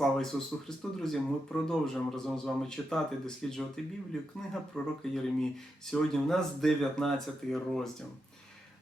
Слава Ісусу Христу, друзі! Ми продовжуємо разом з вами читати, досліджувати Біблію. Книга пророка Єремії. Сьогодні в нас 19 розділ.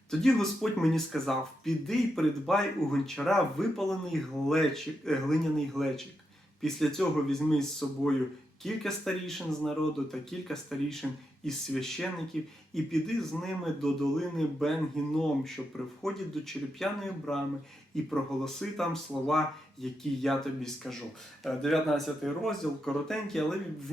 Тоді Господь мені сказав: піди й придбай у гончара випалений глечик, е, глиняний глечик. Після цього візьми з собою кілька старішин з народу та кілька старішин із священників, і піди з ними до долини Бен-Гіном, що при вході до череп'яної брами, і проголоси там слова, які я тобі скажу. Е, 19 розділ коротенький, але в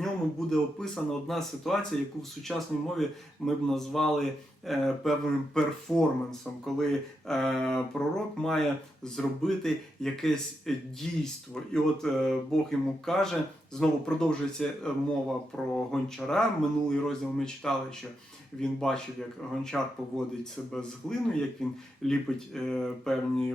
ньому буде описана одна ситуація, яку в сучасній мові ми б назвали е, певним перформансом, коли е, пророк має зробити якесь дійство. І от е, Бог йому каже, знову продовжується е, мова про гончара. Минулий розділ ми читали, що він бачив, як гончар поводить себе з глиною, як він ліпить е, певні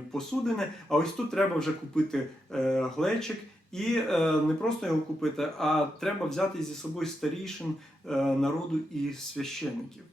посудини. А ось тут треба вже купити е, глечик. І е, не просто його купити, а треба взяти зі собою старішин е, народу і священиків.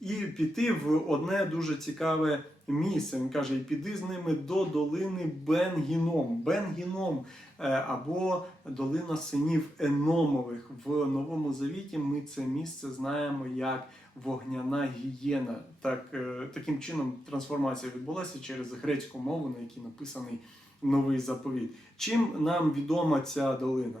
І піти в одне дуже цікаве місце. Він каже: і піди з ними до долини Бен-Гіном. Бен-Гіном е, або долина синів Еномових. В Новому Завіті ми це місце знаємо як вогняна гієна. Так, е, таким чином трансформація відбулася через грецьку мову, на якій написаний новий заповіт. Чим нам відома ця долина?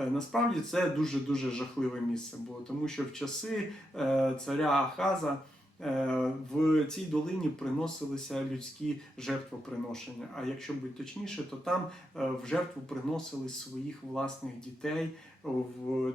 Е, Насправді це дуже дуже жахливе місце було, тому що в часи е, царя Ахаза е, в цій долині приносилися людські жертвоприношення. А якщо бути точніше, то там в жертву приносили своїх власних дітей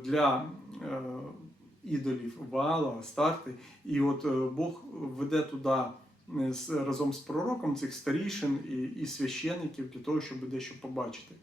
для ідолів Ваала, Астарти. І от Бог веде туди разом з пророком цих старішин і, і священиків для того, щоб дещо побачити.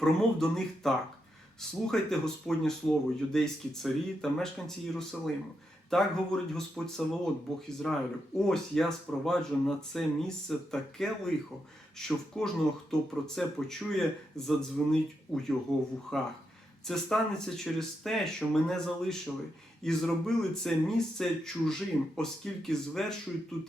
Промов до них так: слухайте Господнє слово, юдейські царі та мешканці Єрусалиму. Так говорить Господь Саваот, Бог Ізраїлю. Ось я спроваджу на це місце таке лихо, що в кожного, хто про це почує, задзвонить у його вухах. Це станеться через те, що мене залишили, і зробили це місце чужим, оскільки звершують тут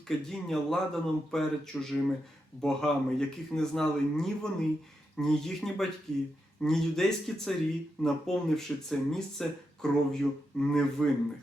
кадіння ладаном перед чужими богами, яких не знали ні вони, ні їхні батьки, ні юдейські царі, наповнивши це місце кров'ю невинних.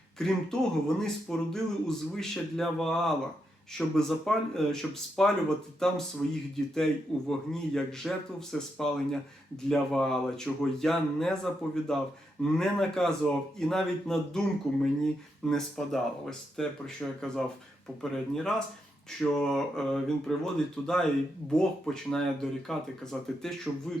Крім того, вони спорудили узвище для Ваала, щоб, запаль... е, щоб спалювати там своїх дітей у вогні, як жертву всеспалення для Ваала, чого я не заповідав, не наказував і навіть на думку мені не спадало. Ось те, про що я казав попередній раз. Що е, він приводить туди, і Бог починає дорікати, казати, те, що ви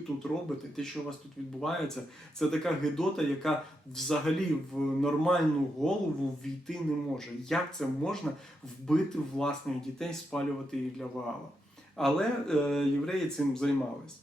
тут робите, те, що у вас тут відбувається, це така гидота, яка взагалі в нормальну голову війти не може. Як це можна вбити власних дітей, спалювати їх для Ваала? Але е, євреї цим займались.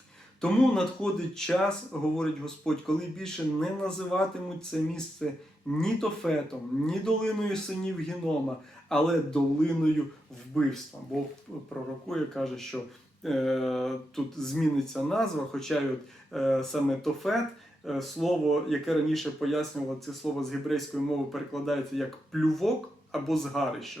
Тому надходить час, говорить Господь, коли більше не називатимуть це місце ні Тофетом, ні долиною синів Гінома, але долиною вбивства. Бог пророкує, каже, що е, тут зміниться назва, хоча й от, е, саме Тофет, е, слово, яке раніше пояснювало, це слово з гебрейської мови перекладається як плювок або згарище,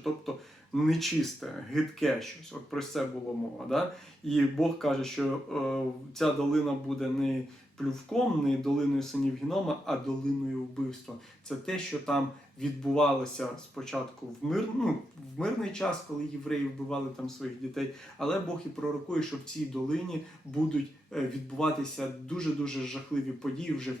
тобто нечисте, гидке щось. От про це було мова. Да? І Бог каже, що е, ця долина буде не плювком, не долиною синів Гінома, а долиною вбивства. Це те, що там відбувалося спочатку в мир, ну, в мирний час, коли євреї вбивали там своїх дітей. Але Бог і пророкує, що в цій долині будуть е, відбуватися дуже дуже жахливі події вже в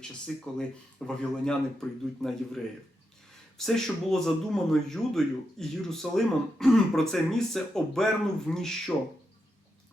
часи, коли вавілоняни прийдуть на євреїв. Все, що було задумано Юдою і Єрусалимом, про це місце обернув в ніщо.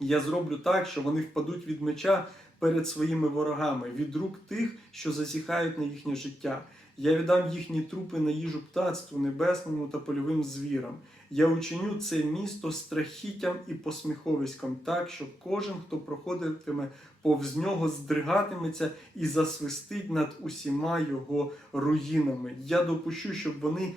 Я зроблю так, що вони впадуть від меча перед своїми ворогами, від рук тих, що засіхають на їхнє життя. Я віддам їхні трупи на їжу птацтву небесному та польовим звірам. Я учиню це місто страхіттям і посміховиськом, так що кожен, хто проходитиме повз нього, здригатиметься і засвистить над усіма його руїнами. Я допущу, щоб вони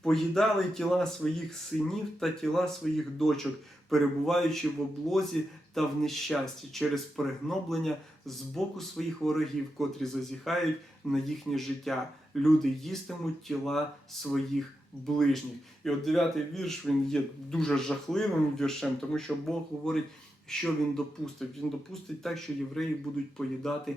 поїдали тіла своїх синів та тіла своїх дочок, перебуваючи в облозі та в нещасті через перегноблення з боку своїх ворогів, котрі зазіхають на їхнє життя. Люди їстимуть тіла своїх ближніх. І от дев'ятий вірш він є дуже жахливим віршем, тому що Бог говорить, що він допустить? Він допустить так, що євреї будуть поїдати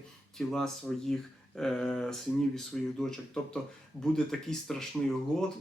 тіла своїх е, синів і своїх дочок. Тобто буде такий страшний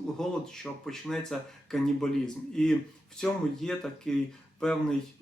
голод, що почнеться канібалізм. І в цьому є такий певний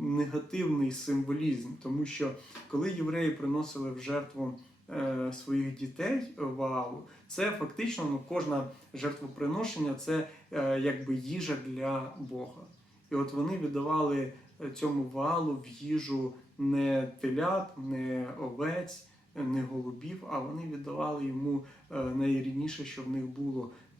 негативний символізм, тому що коли євреї приносили в жертву е, своїх дітей Ваалу, це фактично ну, кожна жертвоприношення це е, якби їжа для Бога. І от вони віддавали е, цьому валу в їжу не телят, не овець, не голубів, а вони віддавали йому е, найрідніше, що в них було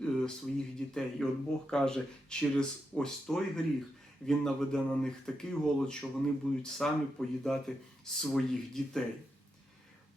е, своїх дітей. І от Бог каже, через ось той гріх він наведе на них такий голод, що вони будуть самі поїдати своїх дітей.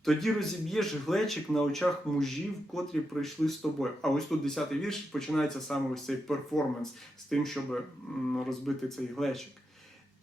Тоді розіб'єш глечик на очах мужів, котрі прийшли з тобою. А ось тут 10-й вірш починається саме ось цей перформанс з тим, щоб розбити цей глечик.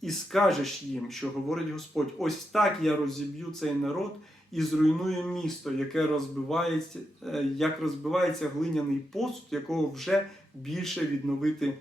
І скажеш їм, що говорить Господь: ось так я розіб'ю цей народ і зруйную місто, яке розбивається, е, як розбивається глиняний посуд, якого вже більше відновити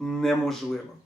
неможливо.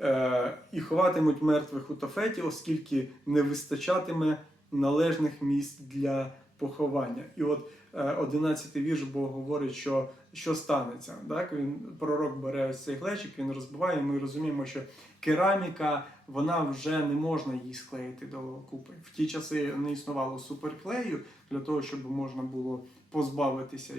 Е, і ховатимуть мертвих у тафеті, оскільки не вистачатиме належних місць для поховання. І от 11-й вірш Бог говорить, що, що станеться. Так? Він, пророк бере ось цей глечик, він розбиває. і Ми розуміємо, що кераміка вона вже не можна її склеїти до купи. В ті часи не існувало суперклею для того, щоб можна було позбавитися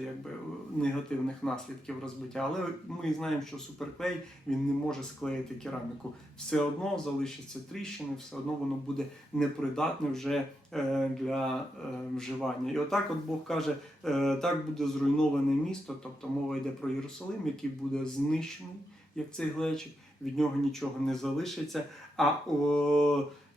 якби негативних наслідків розбиття. Але ми знаємо, що суперклей він не може склеїти кераміку. Все одно залишаться тріщини, все одно воно буде непридатне вже е, для е, вживання. І отак, от Бог каже, е, так буде зруйноване місто, тобто мова йде про Єрусалим, який буде знищений, як цей глечик, від нього нічого не залишиться. А о,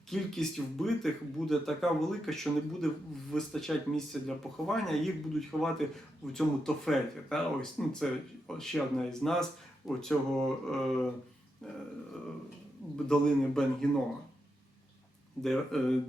кількість вбитих буде така велика, що не буде вистачати місця для поховання. Їх будуть ховати у цьому тофеті. Та? Ось ну, це ще одна із нас оцього е, е, долини Бен-Гінома, де е,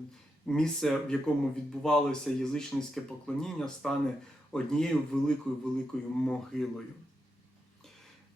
місце, в якому відбувалося язичницьке поклоніння, стане однією великою великою могилою.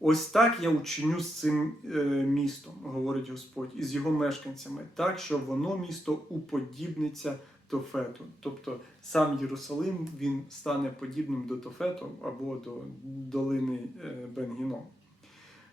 Ось так я учиню з цим е, містом, говорить Господь, і з його мешканцями, так що воно місто уподібниться Тофету. Тобто сам Єрусалим він стане подібним до Тофету або до долини е, Бенгіном.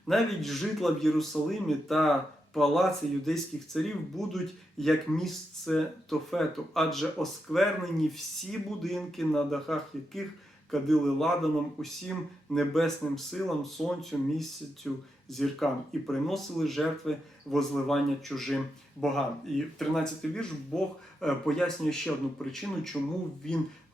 Навіть житла в Єрусалимі та палаци юдейських царів будуть як місце Тофету, адже осквернені всі будинки, на дахах яких кадили ладаном усім небесним силам, сонцю, місяцю, зіркам і приносили жертви возливання чужим богам. І в 13 вірш Бог е, пояснює ще одну причину, чому він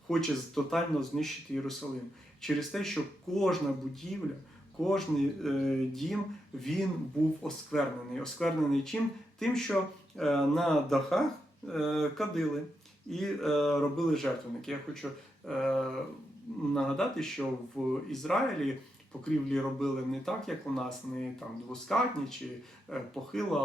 хоче тотально знищити Єрусалим. Через те, що кожна будівля, кожний е, дім він був осквернений. Осквернений чим? Тим, що е, на дахах е, кадили і е, робили жертвенники. Я хочу е, нагадати, що в Ізраїлі покрівлі робили не так, як у нас, не там двоскатні чи е, похила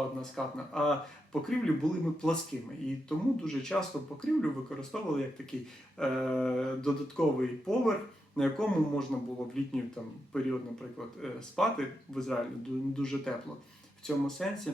односкатна, а покрівлі були ми пласкими. І тому дуже часто покрівлю використовували як такий е, додатковий поверх. На якому можна було в літній там період, наприклад, е, спати в Ізраїлі дуже тепло в цьому сенсі.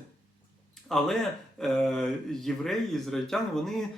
Але е, євреї, ізраїльтяни, вони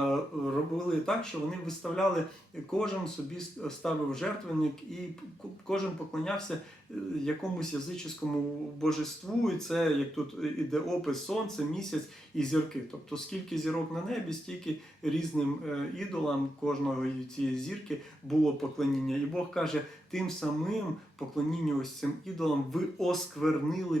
робили так, що вони виставляли кожен собі ставив жертвенник, і кожен поклонявся е, якомусь язичському божеству. І це як тут іде опис сонце, місяць і зірки. Тобто, скільки зірок на небі, стільки різним е, ідолам кожного цієї зірки було поклоніння. І Бог каже, тим самим поклоніння ось цим ідолам ви осквернили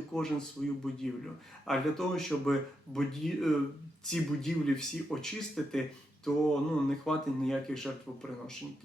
кожен свою будівлю. А для того, щоб буді... е, ці будівлі всі очистити, то ну, не хватить ніяких жертвоприношень.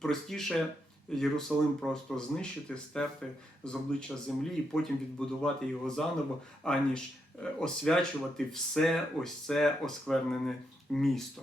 Простіше Єрусалим просто знищити, стерти з обличчя землі і потім відбудувати його заново, аніж е, освячувати все ось це осквернене місто.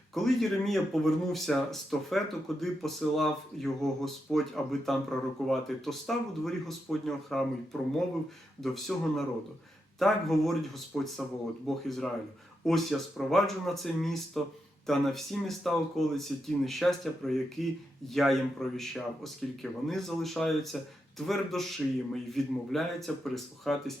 Коли Єремія повернувся з Тофету, куди посилав його Господь, аби там пророкувати, то став у дворі Господнього храму і промовив до всього народу. Так говорить Господь Савоот, Бог Ізраїлю. Ось я спроваджу на це місто та на всі міста околиці ті нещастя, про які я їм провіщав, оскільки вони залишаються твердошиїми і відмовляються прислухатись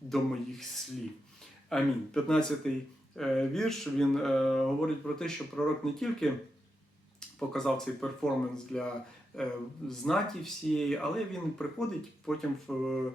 до моїх слів. Амінь. 15-й е, вірш він е, говорить про те, що пророк не тільки показав цей перформанс для знаті всієї, але він приходить потім в, е,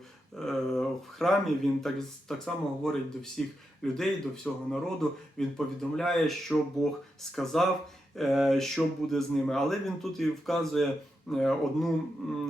в храмі. Він так, так само говорить до всіх людей, до всього народу. Він повідомляє, що Бог сказав, е, що буде з ними. Але він тут і вказує е, одну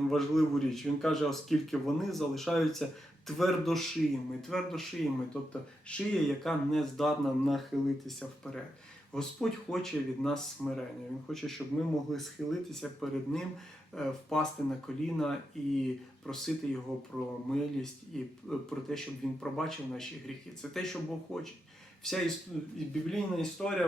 важливу річ. Він каже, оскільки вони залишаються твердошиїми, твердошиїми, тобто шия, яка не здатна нахилитися вперед. Господь хоче від нас смирення. Він хоче, щоб ми могли схилитися перед Ним, е, впасти на коліна і просити Його про милість і е, про те, щоб він пробачив наші гріхи. Це те, що Бог хоче. Вся іс- біблійна історія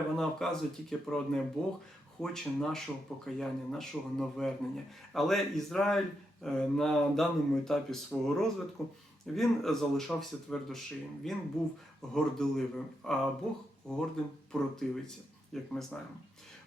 вона вказує тільки про одне: Бог хоче нашого покаяння, нашого навернення. Але Ізраїль е, на даному етапі свого розвитку він залишався твердошиєм, він був горделивим, а Бог гордим противиться, як ми знаємо.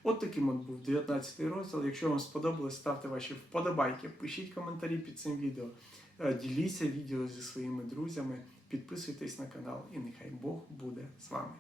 От таким от був 19 розділ. Якщо вам сподобалось, ставте ваші вподобайки, пишіть коментарі під цим відео, е, діліться відео зі своїми друзями, підписуйтесь на канал, і нехай Бог буде з вами.